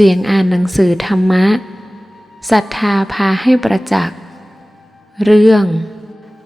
เสียงอ่านหนังสือธรรมะศรัทธาพาให้ประจักษ์ เรื่อง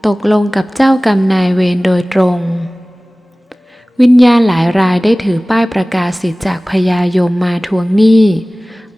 ตกลงกับเจ้ากรรมนายเวรโดยตรง วิญญาณหลายรายได้ถือป้ายประกาศสิทธิจากพญายมมาทวงหนี้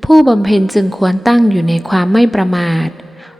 ผู้บำเพ็ญจึงควรตั้งอยู่ในความไม่ประมาท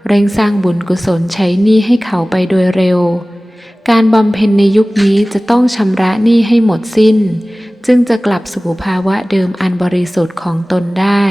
เร่งสร้างบุญกุศลใช้หนี้ให้เขาไปโดยเร็ว การบำเพ็ญในยุคนี้จะต้องชำระหนี้ให้หมดสิ้น จึงจะกลับสู่ภาวะเดิมอันบริสุทธิ์ของตนได้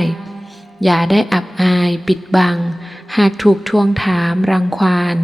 อย่าได้อับอายปิดบัง หากถูกทวงถามรังควาน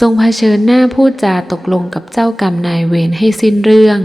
จงเผชิญหน้าพูดจาตกลงกับเจ้ากรรมนายเวรให้สิ้นเรื่อง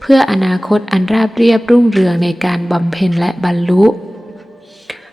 เพื่ออนาคตอันราบเรียบรุ่งเรืองในการบำเพ็ญและบรรลุ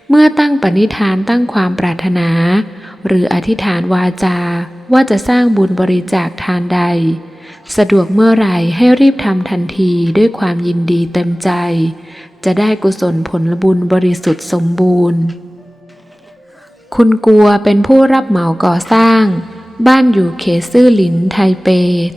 เมื่อตั้งปณิธานตั้งความปรารถนา หรืออธิษฐานวาจาว่าจะสร้างบุญบริจาคทานใด สะดวกเมื่อไหร่ให้รีบทำทันทีด้วยความยินดีเต็มใจ จะได้กุศลผลบุญบริสุทธิ์สมบูรณ์ คุณกัวเป็นผู้รับเหมาก่อสร้าง บ้านอยู่เขซื่อหลิน ไทเป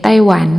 ไต้หวัน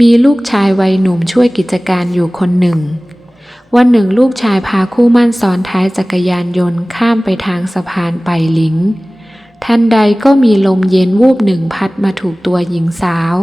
มีลูกชายวัยหนุ่มช่วยกิจการอยู่คนหนึ่ง วันหนึ่งลูกชายพาคู่มั่นซ้อนท้ายจักรยานยนต์ข้ามไปทางสะพานไปหลิงทันใดก็มีลมเย็นวูบหนึ่งพัดมาถูกตัวหญิงสาว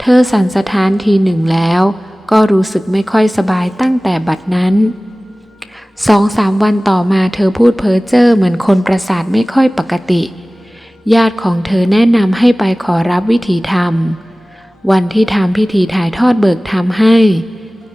เธอสั่นสะท้านทีหนึ่งแล้ว ก็รู้สึกไม่ค่อยสบายตั้งแต่บัดนั้นสองสามวันต่อมาเธอพูดเพ้อเจ้อเหมือนคนประสาทไม่ค่อยปกติ ญาติของเธอแนะนำให้ไปขอรับวิถีธรรม วันที่ทำพิธีถ่ายทอดเบิกธรรมให้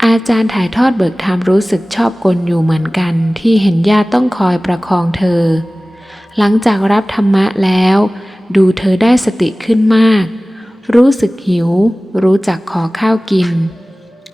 อาจารย์ถ่ายทอดเบิกธรรมรู้สึกชอบกลอยู่เหมือนกัน ที่เห็นญาติต้องคอยประคองเธอ หลังจากรับธรรมะแล้ว ดูเธอได้สติขึ้นมาก รู้สึกหิว รู้จักขอข้าวกิน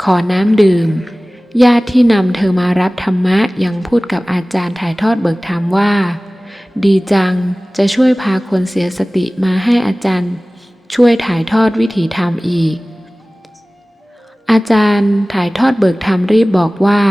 ขอน้ำดื่ม ญาติที่นำเธอมารับธรรมะยังพูดกับอาจารย์ถ่ายทอดเบิกธรรมว่า ดีจังจะช่วยพาคนเสียสติมาให้อาจารย์ ช่วยถ่ายทอดวิถีธรรมอีก อาจารย์ถ่ายทอดเบิกธรรมรีบบอกว่า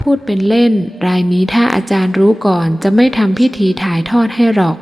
พูดเป็นเล่น รายนี้ถ้าอาจารย์รู้ก่อนจะไม่ทำพิธีถ่ายทอดให้หรอก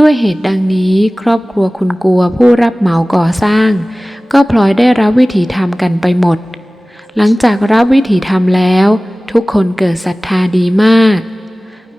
ด้วยเหตุดังนี้ครอบครัวคุณกลัวผู้รับเหมาก่อสร้าง ก็พลอยได้รับวิถีธรรมกันไปหมด หลังจากรับวิถีธรรมแล้ว ทุกคนเกิดศรัทธาดีมาก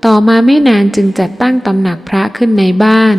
ต่อมาไม่นานจึงจัดตั้งตำหนักพระขึ้นในบ้าน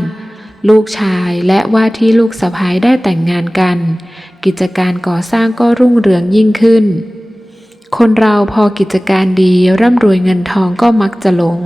ลูกชายและว่าที่ลูกสะพ้ายได้แต่งงานกัน กิจการก่อสร้างก็รุ่งเรืองยิ่งขึ้น คนเราพอกิจการดีร่ำรวยเงินทองก็มักจะหลง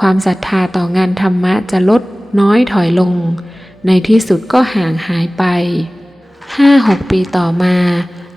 ความศรัทธาต่องานธรรมะจะลด น้อยถอยลง ในที่สุดก็ห่างหายไปห้าหกปีต่อมา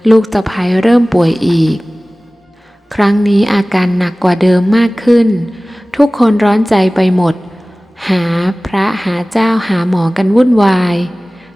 ลูกสะพ้ายเริ่มป่วยอีก ครั้งนี้อาการหนักกว่าเดิมมากขึ้น ทุกคนร้อนใจไปหมด หาพระหาเจ้าหาหมอกันวุ่นวาย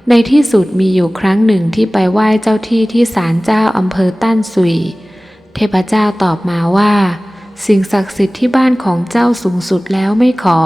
ในที่สุดมีอยู่ครั้งหนึ่งที่ไปไหว้เจ้าที่ที่ศาลเจ้าอำเภอต้านสุย เทพเจ้าตอบมาว่า สิ่งศักดิ์สิทธิ์ที่บ้านของเจ้าสูงสุดแล้วไม่ขอ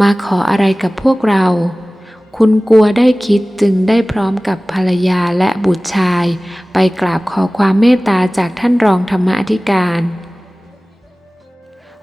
มาขออะไรกับพวกเรา คุณกลัวได้คิดจึงได้พร้อมกับภรรยาและบุตรชาย ไปกราบขอความเมตตาจากท่านรองธรรมอธิการ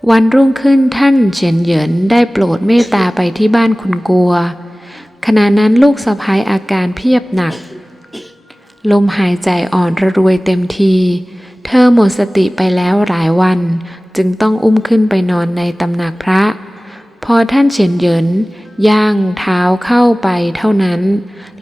วันรุ่งขึ้นท่านเฉียนเหยินได้โปรดเมตตาไปที่บ้านคุณกัว ขณะนั้นลูกสะพ้ายอาการเพียบหนัก ลมหายใจอ่อนระรวยเต็มที เธอหมดสติไปแล้วหลายวัน จึงต้องอุ้มขึ้นไปนอนในตำหนักพระ พอท่านเฉียนเยินย่างเท้าเข้าไปเท่านั้น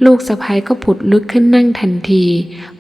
ลูกสะพ้ายก็ผุดลุกขึ้นนั่งทันที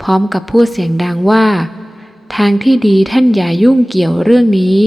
พร้อมกับพูดเสียงดังว่า ทางที่ดีท่านอย่ายุ่งเกี่ยวเรื่องนี้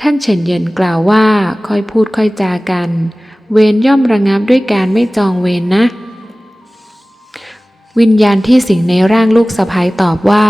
ท่านเฉินเยินกล่าวว่าค่อยพูดค่อยจากัน เวรย่อมระงับด้วยการไม่จองเวรนนะ วิญญาณที่สิงในร่างลูกสะพ้ายตอบว่า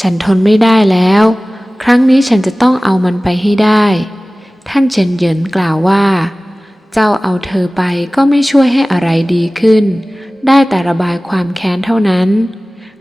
ฉันทนไม่ได้แล้ว ครั้งนี้ฉันจะต้องเอามันไปให้ได้ ท่านเฉินเยินกล่าวว่า เจ้าเอาเธอไปก็ไม่ช่วยให้อะไรดีขึ้น ได้แต่ระบายความแค้นเท่านั้น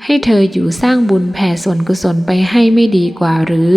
ให้เธออยู่สร้างบุญแผ่ส่วนกุศลไปให้ไม่ดีกว่าหรือ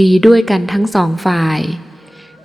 ดีด้วยกันทั้งสองฝ่าย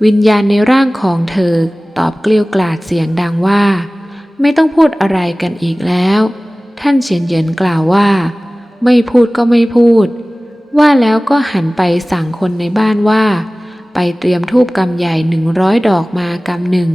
วิญญาณในร่างของเธอตอบเกลียวกล่อดเสียงดังว่า ไม่ต้องพูดอะไรกันอีกแล้ว ท่านเฉียนเยินกล่าวว่า ไม่พูดก็ไม่พูด ว่าแล้วก็หันไปสั่งคนในบ้านว่า ไปเตรียมทูบกำใหญ่หนึ่งร้อยดอกมากำหนึ่ง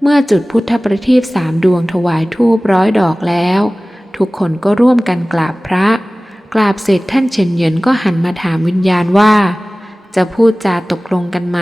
เมื่อจุดพุทธประทีปสามดวงถวายทูบร้อยดอกแล้ว ทุกคนก็ร่วมกันกราบพระ กราบเสร็จท่านเฉินเหยินก็หันมาถามวิญญาณว่า จะพูดจาตกลงกันไหม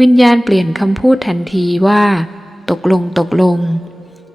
วิญญาณเปลี่ยนคำพูดทันทีว่า ตกลงตกลง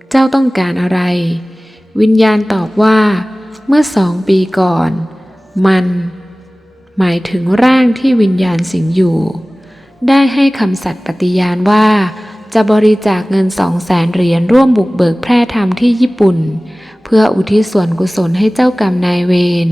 เจ้าต้องการอะไร วิญญาณตอบว่า เมื่อสองปีก่อน มัน หมายถึงร่างที่วิญญาณสิงอยู่ ได้ให้คำสัตย์ปฏิญาณว่า จะบริจาคเงินสองแสนเหรียญร่วมบุกเบิกแพร่ธรรมที่ญี่ปุ่น เพื่ออุทิศส่วนกุศลให้เจ้ากรรมนายเวร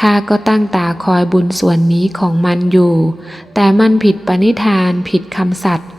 ข้าก็ตั้งตาคอยบุญส่วนนี้ของมันอยู่ แต่มันผิดปณิธานผิดคำสัตย์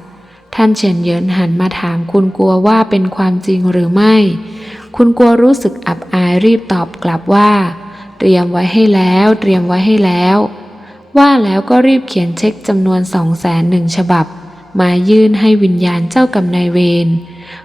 ท่านเฉียนเยินหันมาถามคุณกลัวว่าเป็นความจริงหรือไม่ คุณกลัวรู้สึกอับอายรีบตอบกลับว่า เตรียมไว้ให้แล้ว เตรียมไว้ให้แล้ว ว่าแล้วก็รีบเขียนเช็คจำนวนสองแสนหนึ่งฉบับ มายื่นให้วิญญาณเจ้ากรรมนายเวร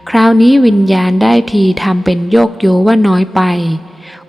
คราวนี้วิญญาณได้ทีทำเป็นโยกโยว่าน้อยไป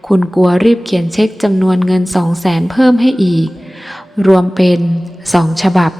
คุณกลัวรีบเขียนเช็คจำนวนเงินสองแสนเพิ่มให้อีก รวมเป็นสองฉบับ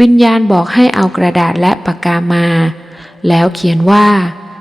วิญญาณบอกให้เอากระดาษและปากกามา แล้วเขียนว่า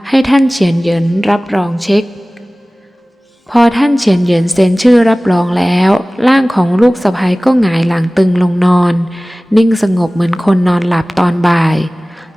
ให้ท่านเฉียนเยินรับรองเช็ค พอท่านเฉียนเหยินเซ็นชื่อรับรองแล้ว ร่างของลูกสะพ้ยก็หงายหลังตึงลงนอน นิ่งสงบเหมือนคนนอนหลับตอนบ่าย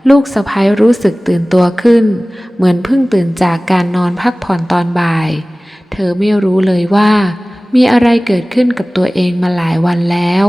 ลูกสะพ้ยรู้สึกตื่นตัวขึ้น เหมือนเพิ่งตื่นจากการนอนพักผ่อนตอนบ่าย เธอไม่รู้เลยว่า มีอะไรเกิดขึ้นกับตัวเองมาหลายวันแล้ว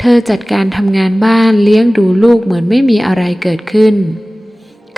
เธอจัดการทำงานบ้านเลี้ยงดูลูกเหมือนไม่มีอะไรเกิดขึ้น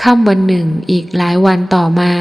ค่ำวันหนึ่งอีกหลายวันต่อมา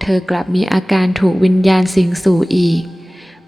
เธอกลับมีอาการถูกวิญญาณสิงสู่อีก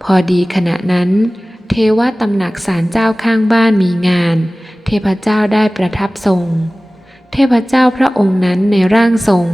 พอดีขณะนั้น เทวตำหนักศาลเจ้าข้างบ้านมีงาน เทพเจ้าได้ประทับทรง เทพเจ้าพระองค์นั้นในร่างทรง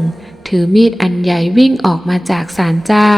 ถือมีดอันใหญ่วิ่งออกมาจากศาลเจ้า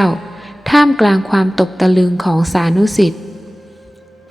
ท่ามกลางความตกตะลึงของสานุสิทธิ์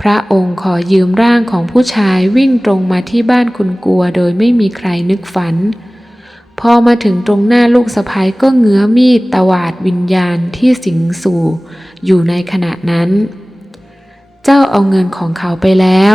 พระองค์ขอยืมร่างของผู้ชายวิ่งตรงมาที่บ้านคุณกลัวโดยไม่มีใครนึกฝัน พอมาถึงตรงหน้าลูกสะพ้ายก็เงื้อมีดตวาดวิญญาณที่สิงสู่อยู่ในขณะนั้น เจ้าเอาเงินของเขาไปแล้ว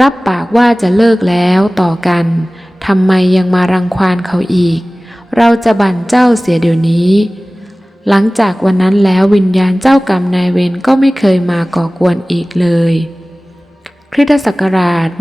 รับปากว่าจะเลิกแล้วต่อกันทำไมยังมารังควานเขาอีก เราจะบั่นเจ้าเสียเดี๋ยวนี้ หลังจากวันนั้นแล้ววิญญาณเจ้ากรรมนายเวรก็ไม่เคยมาก่อกวนอีกเลย คริสตศักราช 1989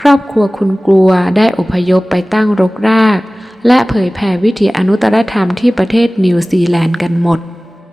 ครอบครัวคุณกลัวได้อพยพไปตั้งรกราก และเผยแผ่วิถีอนุตตรธรรมที่ประเทศนิวซีแลนด์กันหมด